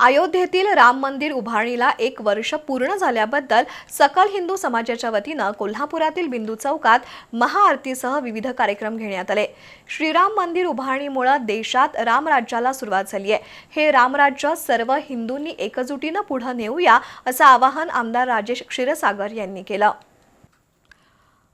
अयोध्येतील राम मंदिर उभारणीला एक वर्ष पूर्ण झाल्याबद्दल सकल हिंदू समाजाच्या वतीनं कोल्हापुरातील बिंदू चौकात महाआरतीसह विविध कार्यक्रम घेण्यात आले. श्रीराम मंदिर उभारणीमुळे देशात रामराज्याला सुरुवात झाली आहे हे रामराज्य सर्व हिंदूंनी एकजुटीनं पुढे नेऊया असं आवाहन आमदार राजेश क्षीरसागर यांनी केलं.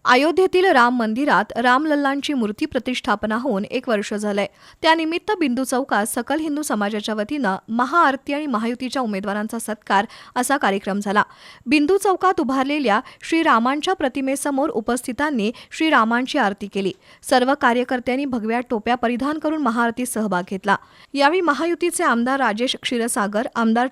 अयोध्येतील राम मंदिरात रामलल्लांची मूर्ती प्रतिष्ठापना होऊन एक वर्ष झालंय. त्यानिमित्त बिंदू चौकात सकल हिंदू समाजाच्या वतीनं महाआरती आणि महायुतीच्या उमेदवारांचा सत्कार असा कार्यक्रम झाला. बिंदू चौकात उभारलेल्या श्रीरामांच्या प्रतिमेसमोर उपस्थितांनी श्रीरामांची आरती केली. सर्व कार्यकर्त्यांनी भगव्या टोप्या परिधान करून महाआरतीत सहभाग घेतला. यावेळी महायुतीचे आमदार राजेश क्षीरसागर आमदार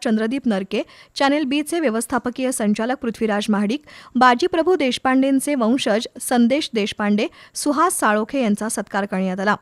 चंद्रदीप नरके चॅनेल बीचे व्यवस्थापकीय संचालक पृथ्वीराज महाडिक बाजीप्रभू देशपांडेंचे वंशज संदेश देशपांडे सुहास साळोखे यांचा सत्कार करण्यात आला.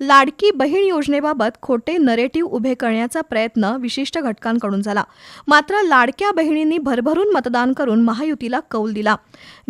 लाडकी बहीण योजनेबाबत खोटे नरेटिव्ह उभे करण्याचा प्रयत्न विशिष्ट घटकांकडून झाला. मात्र लाडक्या बहिणींनी भरभरून मतदान करून महायुतीला कौल दिला.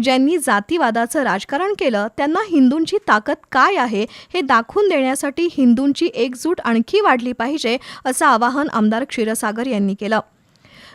ज्यांनी जातीवादाचं राजकारण केलं त्यांना हिंदूंची ताकद काय आहे हे दाखवून देण्यासाठी हिंदूंची एकजूट आणखी वाढली पाहिजे असं आवाहन आमदार क्षीरसागर यांनी केलं.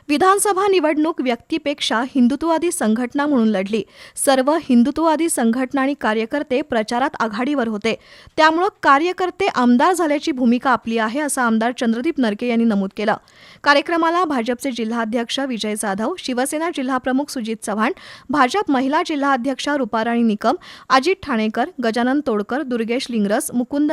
विधानसभा निवडणूक व्यक्तीपेक्षा हिंदुत्ववादी संघटना म्हणून लढली. सर्व हिंदुत्ववादी संघटना आणि कार्यकर्ते प्रचारात आघाडीवर होते. त्यामुळं कार्यकर्ते आमदार झाल्याची भूमिका आपली आहे असं आमदार चंद्रदीप नरके यांनी नमूद केलं. कार्यक्रमाला भाजपचे जिल्हाध्यक्ष विजय जाधव शिवसेना जिल्हाप्रमुख सुजित चव्हाण भाजप महिला जिल्हाध्यक्षा रुपाराणी निकम अजित ठाणेकर गजानन तोडकर दुर्गेश लिंगरस मुकुंद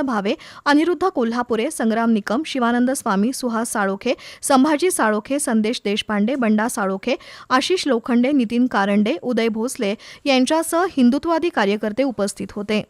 भावे अनिरुद्ध कोल्हापुरे संग्राम निकम शिवानंद स्वामी सुहास साळोखे संभाजी साळोखे संदेश देश देशपांडे बंडा साळोखे आशिष लोखंडे नितीन कारंडे उदय भोसले यांच्यासह हिंदुत्ववादी कार्यकर्ते उपस्थित होते.